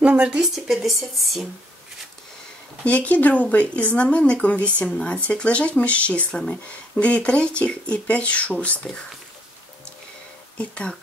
Номер 257. Які дроби із знаменником 18 лежать між числами 2 третіх і 5 шостих? І так,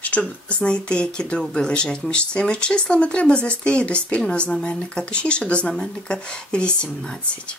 щоб знайти, які дроби лежать між цими числами, треба звести їх до спільного знаменника, точніше до знаменника 18.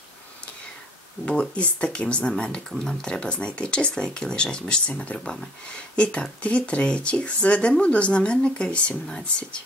Бо із таким знаменником нам треба знайти числа, які лежать між цими дробами. І так, 2 третіх зведемо до знаменника 18.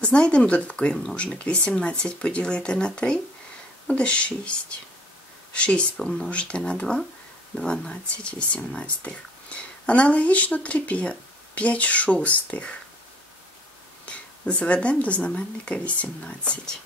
Знайдемо додатковий множник. 18 поділити на 3 буде 6. 6 помножити на 2 12 18. Аналогічно 3 5, 5 шостих. Зведемо до знаменника 18.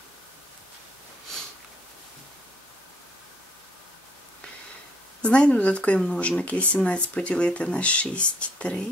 Знайдемо додатковий множник. 18 поділити на 6 3.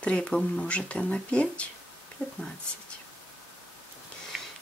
3 помножити на 5 15.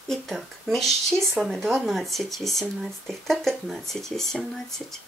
І так, між числами 12 18 та 15 18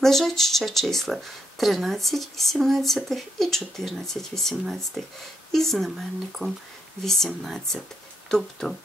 лежать ще числа 13 18 і 14 18 із знаменником 18. Тобто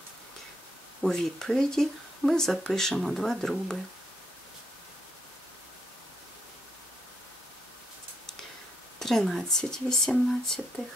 у відповіді ми запишемо два дроби. Тринадцять вісімнадцятих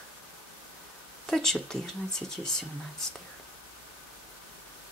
та чотирнадцять вісімнадцятих.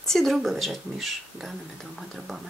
Ці дроби лежать між даними двома дробами.